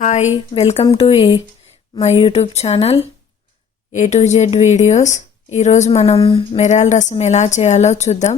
Hi welcome to a my YouTube channel A to Z videos ఈరోజు మనం మిరాల రసం ఎలా చేయాలో చూద్దాం.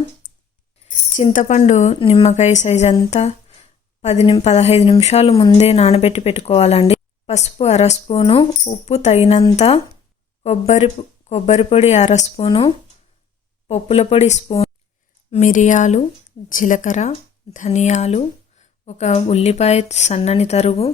చింతపండు నిమ్మకాయ సైజ్ అంతా పది నిమి పదహైదు నిమిషాలు ముందే నానబెట్టి పెట్టుకోవాలండి. పసుపు అర స్పూను ఉప్పు తగినంత కొబ్బరి కొబ్బరి పొడి అర స్పూను పప్పుల పొడి స్పూన్ మిరియాలు జీలకర్ర ధనియాలు ఒక ఉల్లిపాయ సన్నని తరుగు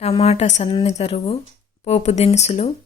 టమాటా సన్నని తరుగు పోపు దినుసులు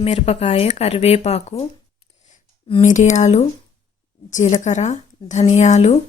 మిరపకాయ కరివేపాకు మిరియాలు జీలకర్ర ధనియాలు.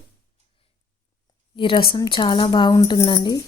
ఈ రసం చాలా బాగుంటుందండి.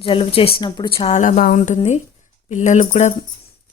జలుబు చేసినప్పుడు చాలా బాగుంటుంది. పిల్లలకు కూడా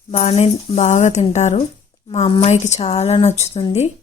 బాగానే బాగా తింటారు. మా అమ్మాయికి చాలా నచ్చుతుంది.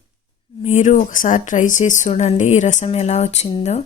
మీరు ఒకసారి ట్రై చేసి చూడండి ఈ రసం ఎలా వచ్చిందో.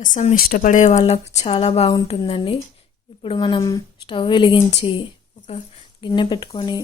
రసం ఇష్టపడే వాళ్ళకు చాలా బాగుంటుందండి. ఇప్పుడు మనం స్టవ్ వెలిగించి ఒక గిన్నె పెట్టుకొని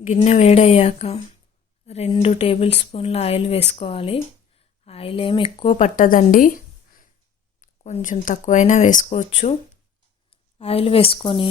గిన్నె వేడయ్యాక రెండు టేబుల్ స్పూన్ల ఆయిల్ వేసుకోవాలి. ఆయిల్ ఏమి ఎక్కువ పట్టదండి. కొంచెం తక్కువైనా వేసుకోవచ్చు. ఆయిల్ వేసుకొని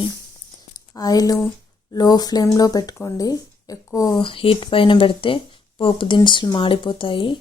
ఆయిల్లో ఫ్లేమ్లో పెట్టుకోండి. ఎక్కువ హీట్ పైన పెడితే పోపు దినుసులు మాడిపోతాయి.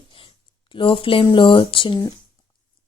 లో ఫ్లేమ్లో చిన్న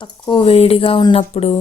తక్కువ వేడిగా ఉన్నప్పుడు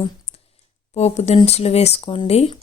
పోపు దినుసులు వేసుకోండి.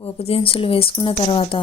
పోపు దినుసులు వేసుకున్న తర్వాత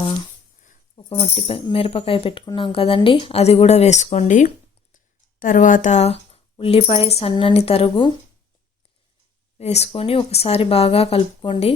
ఒక మట్టి మిరపకాయ పెట్టుకున్నాం కదండి అది కూడా వేసుకోండి. తర్వాత ఉల్లిపాయ సన్నని తరుగు వేసుకొని ఒకసారి బాగా కలుపుకోండి.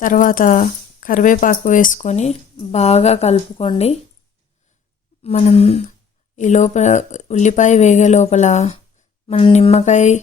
తర్వాత కరివేపాకు వేసుకొని బాగా కలుపుకోండి. మనం ఈ లోపల ఉల్లిపాయ వేగే లోపల మనం నిమ్మకాయ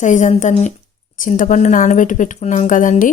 సైజ్ అంతా చింతపండు నానబెట్టి పెట్టుకున్నాం కదండి.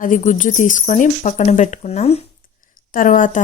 అది గుజ్జు తీసుకొని పక్కన పెట్టుకున్నాం. తర్వాత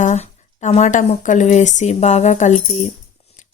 టమాటా ముక్కలు వేసి బాగా కలిపి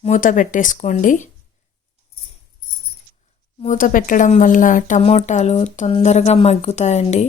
మూత పెట్టేసుకోండి. మూత పెట్టడం వల్ల టమోటాలు తొందరగా మగ్గుతాయండి.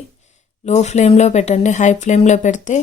లో ఫ్లేమ్లో పెట్టండి. హై ఫ్లేమ్లో పెడితే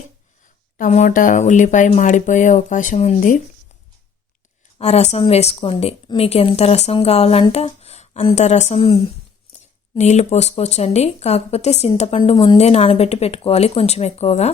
టమోటా ఉల్లిపాయ మాడిపోయే అవకాశం ఉంది. ఆ రసం వేసుకోండి. మీకు ఎంత రసం కావాలంటే అంత రసం నీళ్ళు పోసుకోవచ్చండి. కాకపోతే చింతపండు ముందే నానబెట్టి పెట్టుకోవాలి కొంచెం ఎక్కువగా.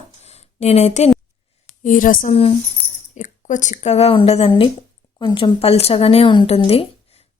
నేనైతే ఈ రసం ఎక్కువ చిక్కగా ఉండదండి. కొంచెం పల్చగానే ఉంటుంది.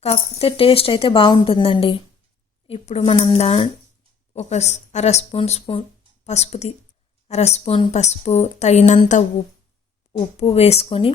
కాకపోతే టేస్ట్ అయితే బాగుంటుందండి. ఇప్పుడు మనం దా ఒక అర స్పూన్ స్పూన్ పసుపు తీ- అర స్పూన్ పసుపు తగినంత ఉప్పు ఉప్పు వేసుకొని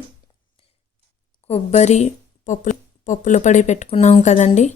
కొబ్బరి పప్పు పప్పులు పడి పెట్టుకున్నాం కదండి.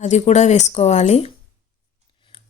అది కూడా వేసుకోవాలి.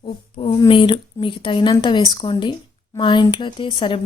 ఉప్పు మీరు మీకు తగినంత వేసుకోండి. మా ఇంట్లో అయితే సరి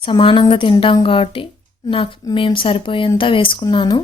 సమానంగా తింటాం కాబట్టి నాకు మేము సరిపోయేంత వేసుకున్నాను.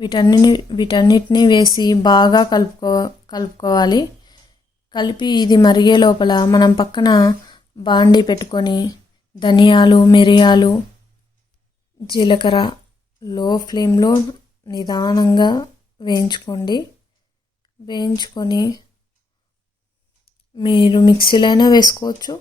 వీటన్నిటిని వీటన్నిటిని వేసి బాగా కలుపుకో కలుపుకోవాలి. కలిపి ఇది మరిగే లోపల మనం పక్కన బాండి పెట్టుకొని ధనియాలు మిరియాలు జీలకర్ర లో ఫ్లేమ్లో నిదానంగా వేయించుకోండి. వేయించుకొని మీరు మిక్సీలో అయినా వేసుకోవచ్చు.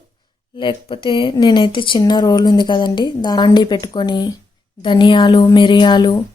లేకపోతే నేనైతే చిన్న రోల్ ఉంది కదండి. దాండి పెట్టుకొని ధనియాలు మిరియాలు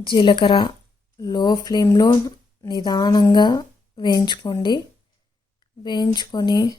జీలకర్ర లో ఫ్లేమ్లో నిదానంగా వేయించుకోండి. వేయించుకొని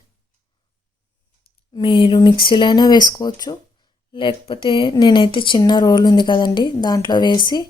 మీరు మిక్సీలో అయినా వేసుకోవచ్చు. లేకపోతే నేనైతే చిన్న రోల్ ఉంది కదండి. దాంట్లో వేసి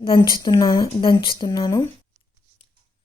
దంచుతున్నాను దంచుతున్నాను.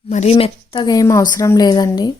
మరీ మెత్తగా ఏం అవసరం లేదండి.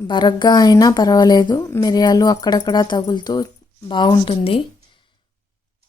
బరగ్గా అయినా పర్వాలేదు. మిరియాలు అక్కడక్కడ తగులుతూ బాగుంటుంది.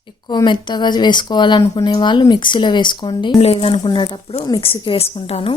ఎక్కువ మెత్తగా వేసుకోవాలనుకునే వాళ్ళు మిక్సీలో వేసుకోండి. లేదనుకునేటప్పుడు మిక్సీకి వేసుకుంటాను.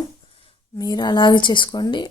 మీరు అలాగే చేసుకోండి.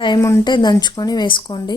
టైం ఉంటే దంచుకొని వేసుకోండి.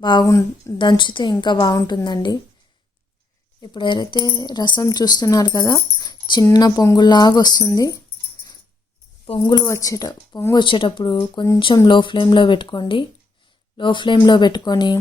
బాగు దంచితే ఇంకా బాగుంటుందండి. ఇప్పుడు రసం చూస్తున్నారు కదా చిన్న పొంగులాగా వస్తుంది. పొంగులు వచ్చేట పొంగు వచ్చేటప్పుడు కొంచెం లో ఫ్లేమ్లో పెట్టుకోండి లో ఫ్లేమ్లో పెట్టుకొని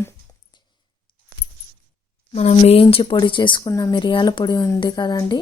మనం వేయించి పొడి చేసుకున్న మిరియాల పొడి ఉంది కదండి.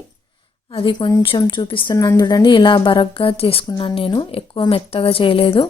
అది కొంచెం చూపిస్తున్నాను చూడండి. ఇలా బరగ్గా చేసుకున్నాను నేను. ఎక్కువ మెత్తగా చేయలేదు.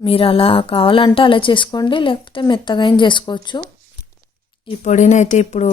మీరు అలా కావాలంటే అలా చేసుకోండి. లేకపోతే మెత్తగా ఏం చేసుకోవచ్చు. ఈ పొడిని అయితే ఇప్పుడు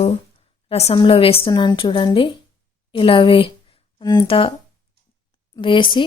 రసంలో వేస్తున్నాను చూడండి. ఇలా వే అంతా వేసి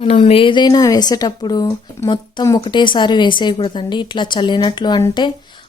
మనం ఏదైనా వేసేటప్పుడు మొత్తం ఒకటేసారి వేసేయకూడదండి. ఇట్లా చల్లినట్లు అంటే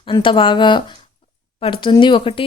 అంత బాగా పడుతుంది. ఒకటి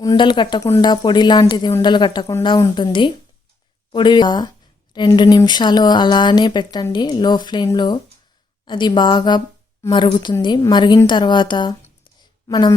ఉండలు కట్టకుండా పొడి లాంటిది ఉండలు కట్టకుండా ఉంటుంది. పొడి రెండు నిమిషాలు అలానే పెట్టండి. లో ఫ్లేమ్లో అది బాగా మరుగుతుంది. మరిగిన తర్వాత మనం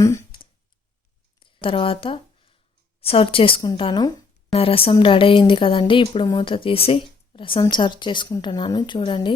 తర్వాత సర్వ్ చేసుకుంటాను. నా రసం రెడీ అయింది కదండి. ఇప్పుడు మూత తీసి రసం సర్వ్ చేసుకుంటున్నాను. చూడండి.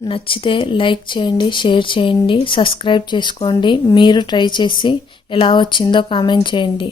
నచ్చితే లైక్ చేయండి షేర్ చేయండి సబ్స్క్రైబ్ చేసుకోండి. మీరు ట్రై చేసి ఎలా వచ్చిందో కామెంట్ చేయండి.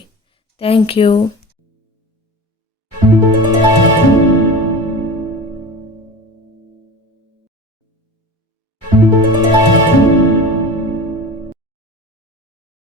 Thank you.